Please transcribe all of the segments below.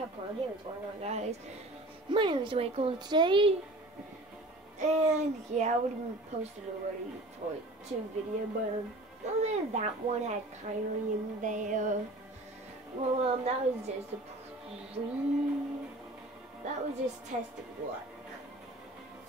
up, Hey, what's going on, guys? My name is Michael today, and yeah, I would have posted already for two video, but um, other than that one had Kyrie in there. Well, um, that was just a pre. That was just testing luck.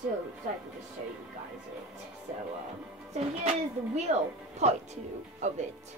So, so I can just show you guys it. So, um, so here's the real part two of it.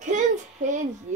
Continue.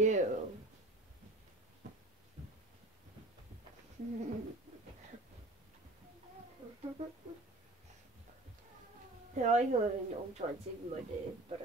I like when Ultron Sigma did, but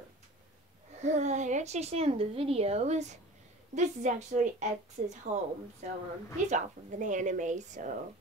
uh, I actually seen the videos. This is actually X's home, so um, he's off of an anime, so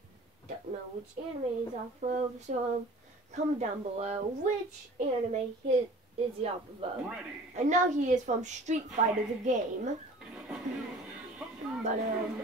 don't know which anime he's off of. So um, comment down below which anime he is he off of. I know he is from Street Fighter the game, but um,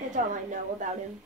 that's all I know about him.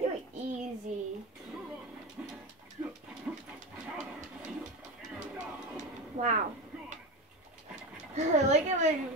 You're easy. Wow. Look at my.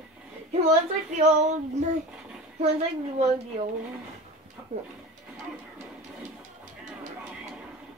He wants like the old. He wants like one of the old.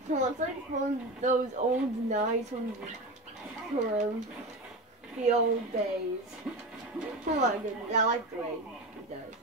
He wants like one of those old knives from, from the old days. Oh my goodness, I like the way he does.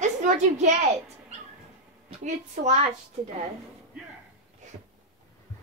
This is what you get. You get slashed to death.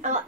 uh,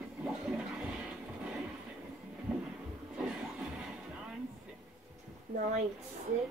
nine six.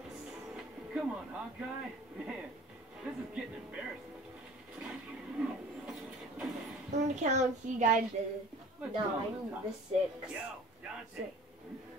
Come on, Hawkeye. Man, this is getting embarrassing. I'm gonna count you guys the nine, the six. Yo, Dante. Six.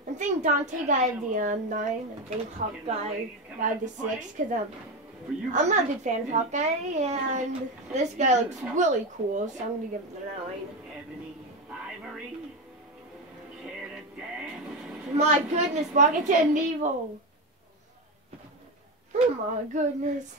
I think Dante got the um, nine. I think Hawkeye got the six because um, I'm not a big fan of Hawkeye, and this guy looks really cool, so I'm gonna give him the nine. Ivory, care to dance? My goodness, Rocket and Evil. Oh my goodness.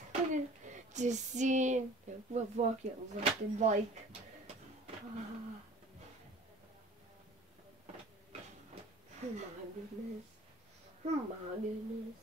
Just seeing what Rocket looked like. Oh my goodness. Oh my goodness.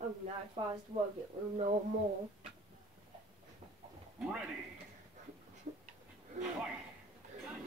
Oh, now I fast Rocket no more. Ready.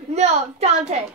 No, Dante.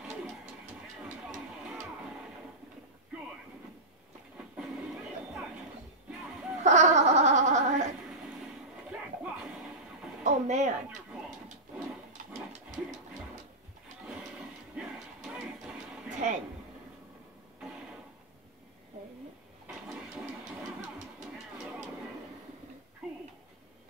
Man.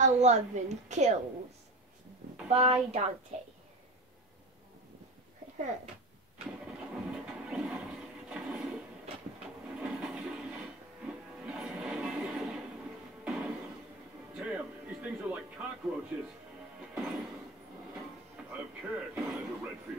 11 Kills by Dante. These things are like cockroaches. I've cash, Commander Redfield.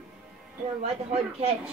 They're like a hard catch.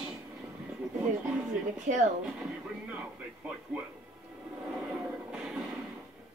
They're easy to kill. Even now they fight well.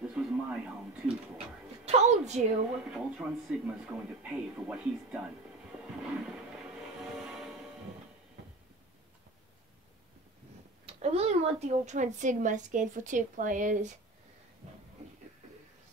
This was my home too, for. Told you. Ultron Sigma's going to pay for what he's done. I really want the Ultron Sigma skin for two players.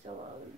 So, um,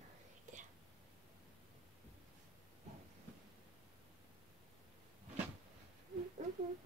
Ready.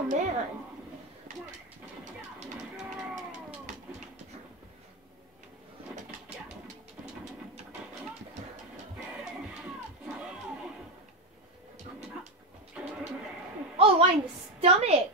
Oh man. right in the stomach.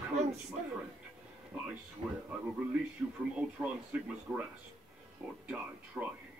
courage, my friend. I swear I will release you from Ultron Sigma's grasp, or die trying.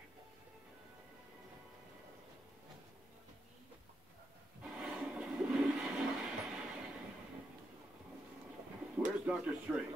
Doctor Strange?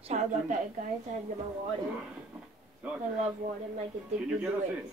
Sorry about that, guys. I had to my water. I love water like it did can you get us in?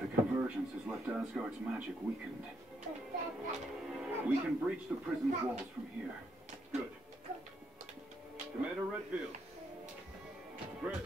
The convergence has left Asgard's magic weakened. We can breach the prison's walls from here. Good. Commander Redfield. Chris,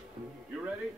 you ready?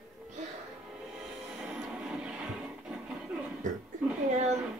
Um,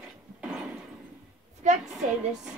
forgot to say this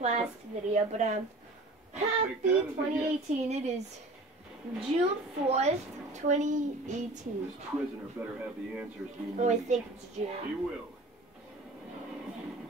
last video, but um, happy Take that as a 2018. It is June 4th, 2018. This prisoner better have the answers we need. Oh, I think it's June. He will.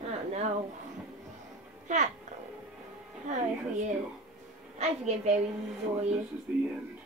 Oh, I don't know. Ha. How he I has forget. to. I forget very Or easily. this is the end.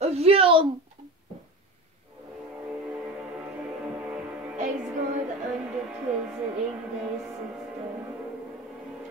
A film.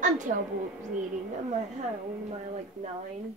I'm terrible at reading. I'm like, how old am I? Like nine.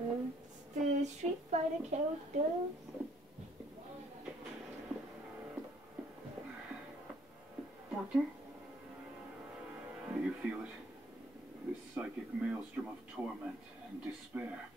Um, It's the Street Fighter characters. Doctor? Do you feel it? This psychic maelstrom of torment and despair.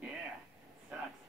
Yeah, sucks.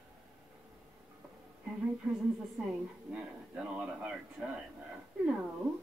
Every prison's the same. Yeah, done a lot of hard time, huh? No.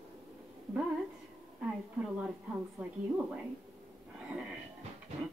But I've put a lot of punks like you away.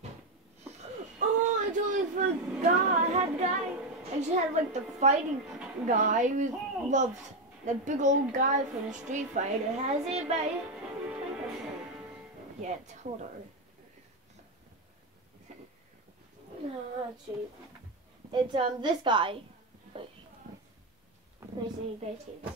Oh, I totally forgot. I had the guy. I just had like the fighting guy who loves the big old guy from the Street Fighter. Has anybody? Yet, hold on. No, let's. It's um this guy.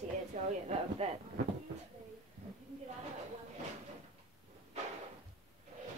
See it. So yeah, that. that.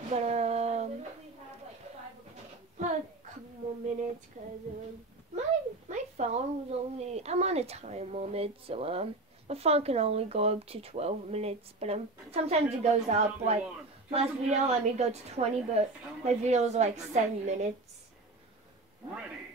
But um. a couple more minutes because um, my my phone was only I'm on a time limit, so um my phone can only go up to 12 minutes, but um sometimes it goes up. Like last video, let me go to 20, but my video was like seven minutes. Ready.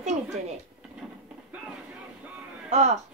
I think it did it. Oh.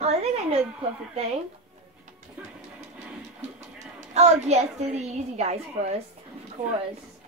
Oh, I think I know the perfect thing. Oh yes, do the easy guys first, of course.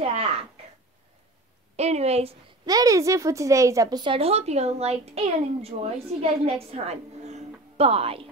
Attack. Anyways, that is it for today's episode. I hope you liked and enjoyed. See you guys next time. Bye.